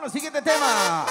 Vámonos, siguiente tema.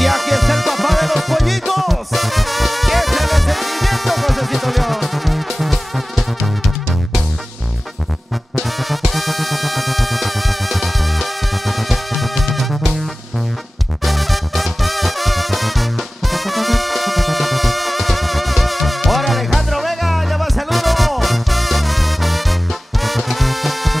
Y aquí está el papá de los pollitos. Que es el sentimiento, Josecito León.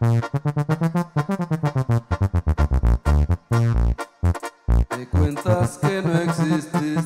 Te cuentas que no exististe.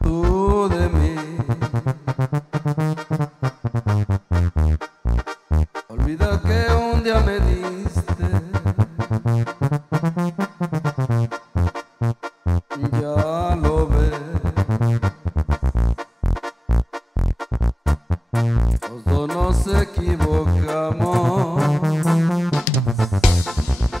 Tú de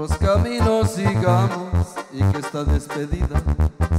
otros caminos sigamos y que esta despedida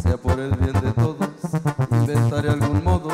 sea por el bien de todos. Inventaré algún modo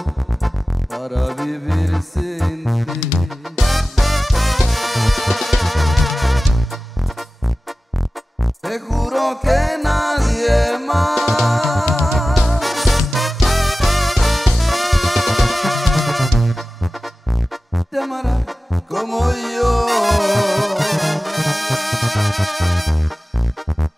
para vivir sin ti. Te juro que nadie más te amará como yo.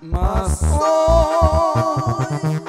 Más hoy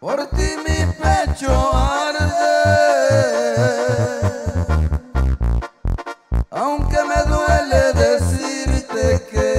por ti mi pecho aunque me duele decirte que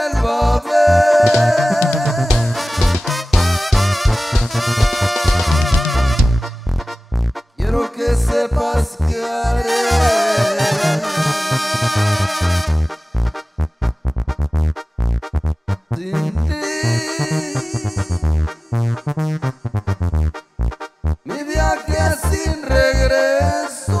mi viaje sin regreso.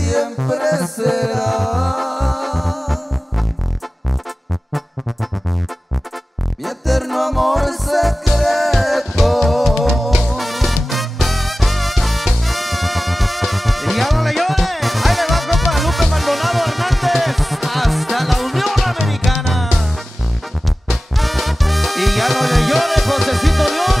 Llore, Josecito León.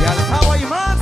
Y al cabo hay más.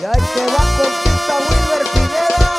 Y ahí te va conquista Wilber Pineda.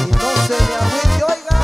Y no se me agüite, oiga.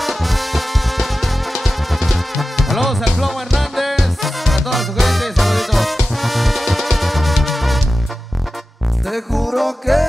Saludos al Flow Hernández. A toda su gente, saluditos. Te juro que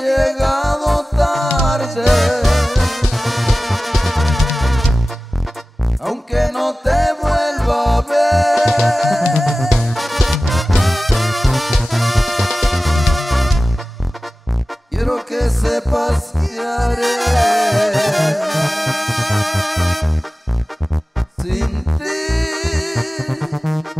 llegado tarde. Aunque no te vuelva a ver. Quiero que sepas que haré.